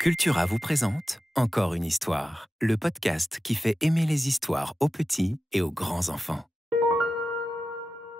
Cultura vous présente Encore une histoire, le podcast qui fait aimer les histoires aux petits et aux grands enfants.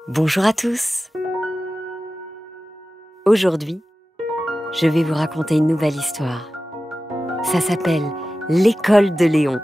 Bonjour à tous. Aujourd'hui, je vais vous raconter une nouvelle histoire. Ça s'appelle L'école de Léon,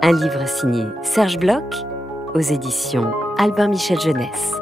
un livre signé Serge Bloch aux éditions Albin Michel Jeunesse.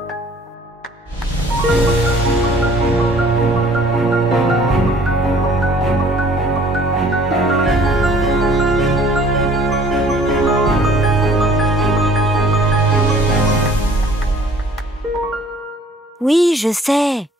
Oui, je sais.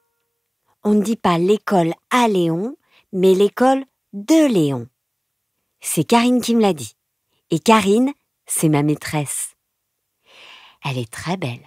On ne dit pas l'école à Léon, mais l'école de Léon. C'est Karine qui me l'a dit. Et Karine, c'est ma maîtresse. Elle est très belle,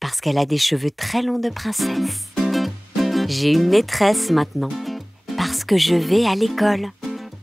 parce qu'elle a des cheveux très longs de princesse. J'ai une maîtresse maintenant, parce que je vais à l'école,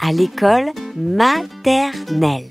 à l'école maternelle.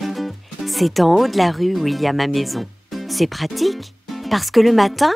C'est en haut de la rue où il y a ma maison. C'est pratique, parce que le matin,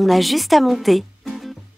on a juste à monter,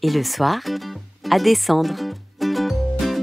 et le soir, à descendre.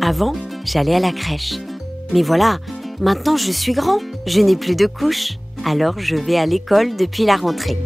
Avant, j'allais à la crèche. Mais voilà, maintenant je suis grand, je n'ai plus de couches, alors je vais à l'école depuis la rentrée.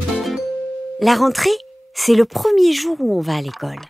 La rentrée, c'est le premier jour où on va à l'école.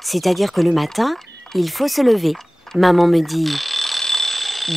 C'est-à-dire que le matin, il faut se lever. Maman me dit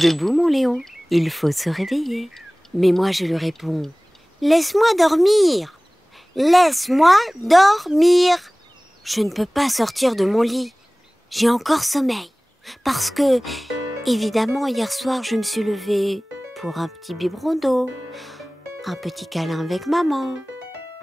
Debout, mon Léon, il faut se réveiller. Mais moi, je lui réponds Laisse-moi dormir Laisse-moi dormir Je ne peux pas sortir de mon lit. J'ai encore sommeil. Parce que, évidemment, hier soir, je me suis levée pour un petit biberon d'eau, un petit câlin avec maman,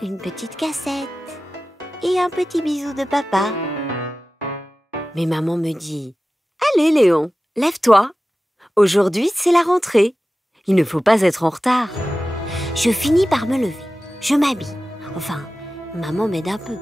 une petite cassette et un petit bisou de papa. Mais maman me dit Allez, Léon, lève-toi. Aujourd'hui, c'est la rentrée. Il ne faut pas être en retard. Je finis par me lever. Je m'habille. Enfin, maman m'aide un peu.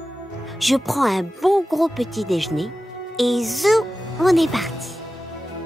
Je prends un bon gros petit déjeuner et zou, on est parti.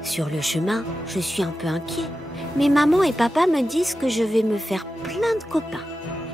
Sur le chemin, je suis un peu inquiet. Mais maman et papa me disent que je vais me faire plein de copains.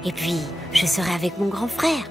Et puis, je serai avec mon grand frère.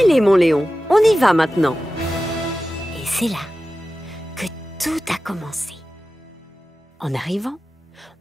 Allez, mon Léon, on y va maintenant. Et c'est là que tout a commencé. En arrivant,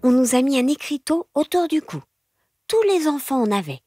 on nous a mis un écriteau autour du cou. Tous les enfants en avaient,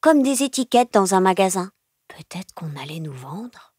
comme des étiquettes dans un magasin. Peut-être qu'on allait nous vendre.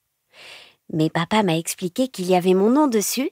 Mais papa m'a expliqué qu'il y avait mon nom dessus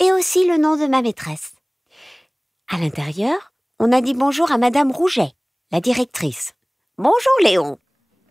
et aussi le nom de ma maîtresse. À l'intérieur, on a dit bonjour à Madame Rouget, la directrice. Bonjour Léon.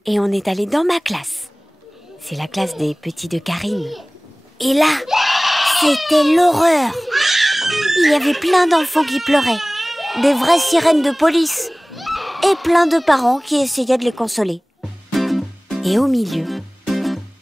Et on est allé dans ma classe. C'est la classe des petits de Karine. Et là, c'était l'horreur. Il y avait plein d'enfants qui pleuraient, des vraies sirènes de police, et plein de parents qui essayaient de les consoler. Et au milieu,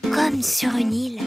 comme sur une île,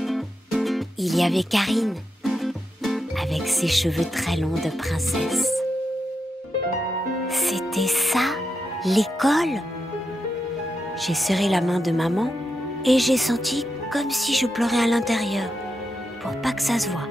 il y avait Karine, avec ses cheveux très longs de princesse. C'était ça, l'école? J'ai serré la main de maman et j'ai senti comme si je pleurais à l'intérieur, pour pas que ça se voie.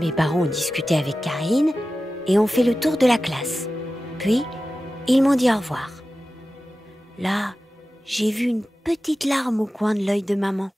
Mes parents ont discuté avec Karine et ont fait le tour de la classe. Puis, ils m'ont dit au revoir. Là, j'ai vu une petite larme au coin de l'œil de maman.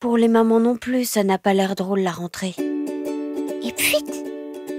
Pour les mamans non plus, ça n'a pas l'air drôle la rentrée. Et puis,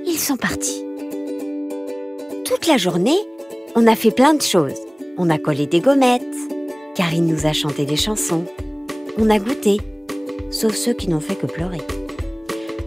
ils sont partis. Toute la journée, on a fait plein de choses. On a collé des gommettes. Karine nous a chanté des chansons. On a goûté, sauf ceux qui n'ont fait que pleurer.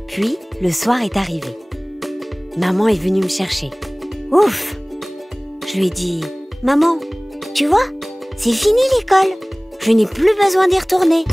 Puis, le soir est arrivé. Maman est venue me chercher. Ouf Je lui ai dit Maman, tu vois, c'est fini l'école. Je n'ai plus besoin d'y retourner.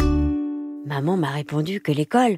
Maman m'a répondu que l'école,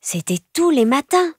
c'était tous les matins.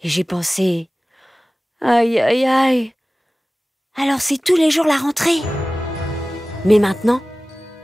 Et j'ai pensé Aïe, aïe, aïe. Alors c'est tous les jours la rentrée. Mais maintenant,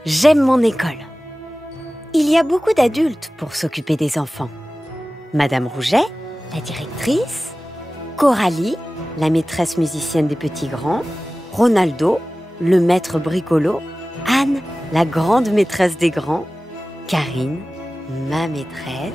j'aime mon école. Il y a beaucoup d'adultes pour s'occuper des enfants. Madame Rouget, la directrice, Coralie, la maîtresse musicienne des petits grands, Ronaldo, le maître bricolo, Anne, la grande maîtresse des grands, Karine, ma maîtresse,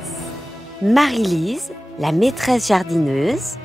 Marie-Lise, la maîtresse jardineuse,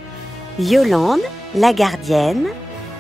Yolande, la gardienne,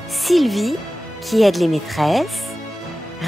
Sylvie, qui aide les maîtresses,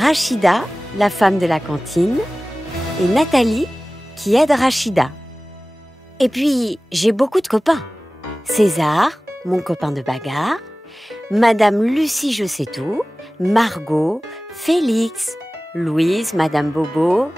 Rachida, la femme de la cantine, et Nathalie, qui aide Rachida. Et puis, j'ai beaucoup de copains. César, mon copain de bagarre, Madame Lucie Je sais tout, Margot, Félix, Louise, Madame Bobo,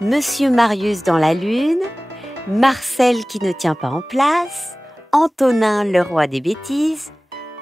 Monsieur Marius dans la lune, Marcel qui ne tient pas en place, Antonin le roi des bêtises,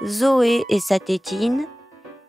Zoé et sa tétine,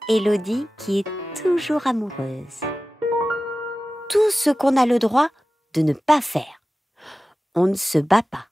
Élodie qui est toujours amoureuse. Tout ce qu'on a le droit de ne pas faire. On ne se bat pas,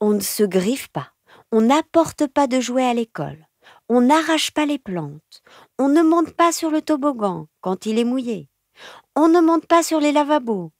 on ne se griffe pas, on n'apporte pas de jouets à l'école, on n'arrache pas les plantes, on ne monte pas sur le toboggan quand il est mouillé, on ne monte pas sur les lavabos,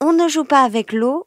on ne joue pas avec l'eau,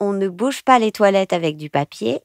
on ne bouge pas les toilettes avec du papier,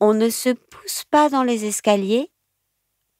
on ne se pousse pas dans les escaliers,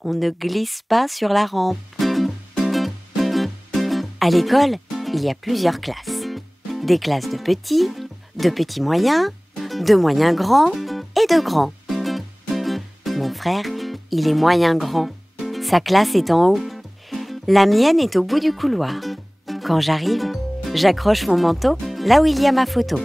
on ne glisse pas sur la rampe. À l'école, il y a plusieurs classes. Des classes de petits, de petits moyens, de moyens grands et de grands. Mon frère, il est moyen grand. Sa classe est en haut. La mienne est au bout du couloir. Quand j'arrive, j'accroche mon manteau là où il y a ma photo.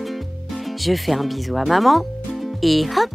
Je fais un bisou à maman et hop,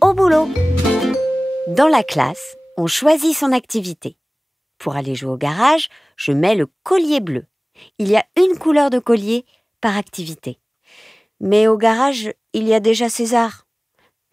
au boulot. Dans la classe, on choisit son activité. Pour aller jouer au garage, je mets le collier bleu. Il y a une couleur de collier par activité. Mais au garage, il y a déjà César.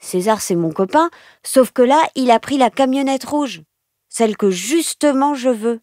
César, c'est mon copain, sauf que là, il a pris la camionnette rouge, celle que justement je veux.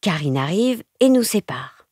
Karine arrive et nous sépare.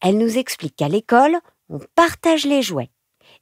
Elle nous explique qu'à l'école, on partage les jouets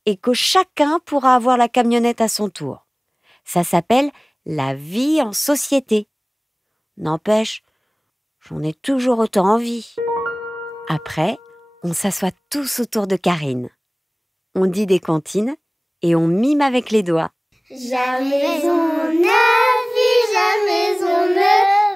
et que chacun pourra avoir la camionnette à son tour. Ça s'appelle la vie en société. N'empêche, j'en ai toujours autant envie. Après, on s'assoit tous autour de Karine. On dit des cantines et on mime avec les doigts. Jamais on ne vit, jamais on ne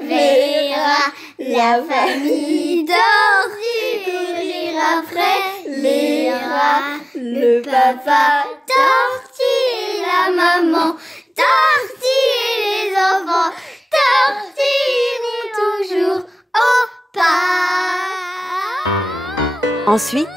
verra la famille d'Ordi courir après les rats. Le papa tortue et la maman tortue et les enfants tortilleront toujours au pas. Ensuite,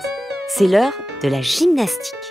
c'est l'heure de la gymnastique.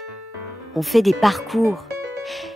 On fait des parcours.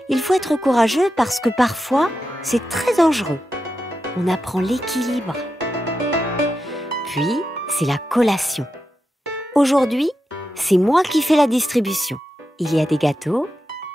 Il faut être courageux parce que parfois, c'est très dangereux. On apprend l'équilibre. Puis, c'est la collation. Aujourd'hui, c'est moi qui fais la distribution. Il y a des gâteaux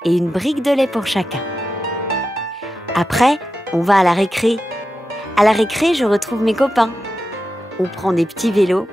et une brique de lait pour chacun. Après, on va à la récré. À la récré, je retrouve mes copains. On prend des petits vélos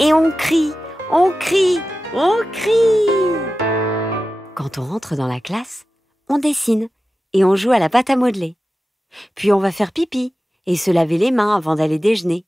et on crie, on crie, on crie. Quand on rentre dans la classe, on dessine et on joue à la pâte à modeler. Puis on va faire pipi et se laver les mains avant d'aller déjeuner.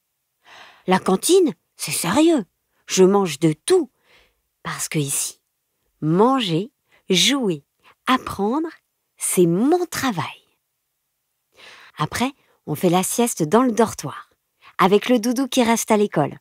La cantine, c'est sérieux. Je mange de tout. Parce que ici, manger, jouer, apprendre, c'est mon travail. Après, on fait la sieste dans le dortoir, avec le doudou qui reste à l'école,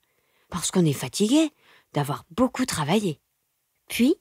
parce qu'on est fatigué d'avoir beaucoup travaillé. Puis,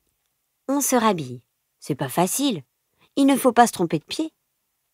on se rhabille. C'est pas facile. Il ne faut pas se tromper de pied.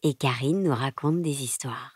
Et Karine nous raconte des histoires.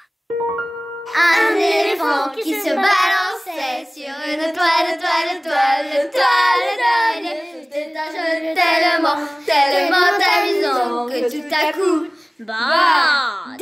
Un éléphant qui se balançait sur une toile, toile, toile, toile d'araignée. C'était un jeu tellement, tellement amusant que tout à coup, bah,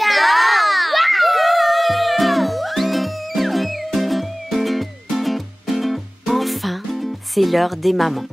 Enfin, c'est l'heure des mamans.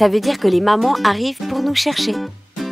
Ça veut dire que les mamans arrivent pour nous chercher.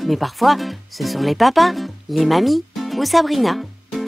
Mais parfois, ce sont les papas, les mamies ou Sabrina.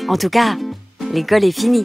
En tout cas, l'école est finie.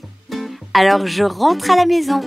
Alors je rentre à la maison.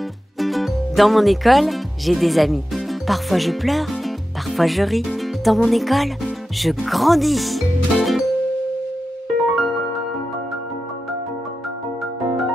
Dans mon école, j'ai des amis. Parfois je pleure, parfois je ris. Dans mon école, je grandis.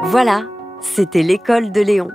Voilà, c'était L'école de Léon,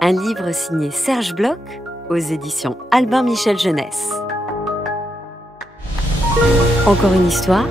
un livre signé Serge Bloch aux éditions Albin Michel Jeunesse. Encore une histoire,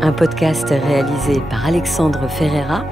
un podcast réalisé par Alexandre Ferreira,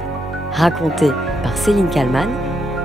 raconté par Céline Kallmann,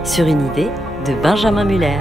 sur une idée de Benjamin Muller.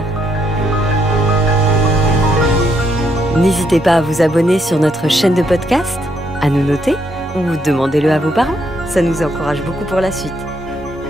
N'hésitez pas à vous abonner sur notre chaîne de podcast, à nous noter ou demandez-le à vos parents. Ça nous encourage beaucoup pour la suite.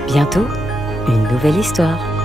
Bientôt, une nouvelle histoire.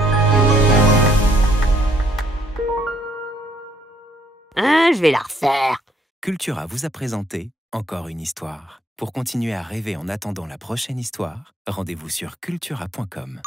Je vais la refaire. Cultura vous a présenté encore une histoire. Pour continuer à rêver en attendant la prochaine histoire, rendez-vous sur cultura.com.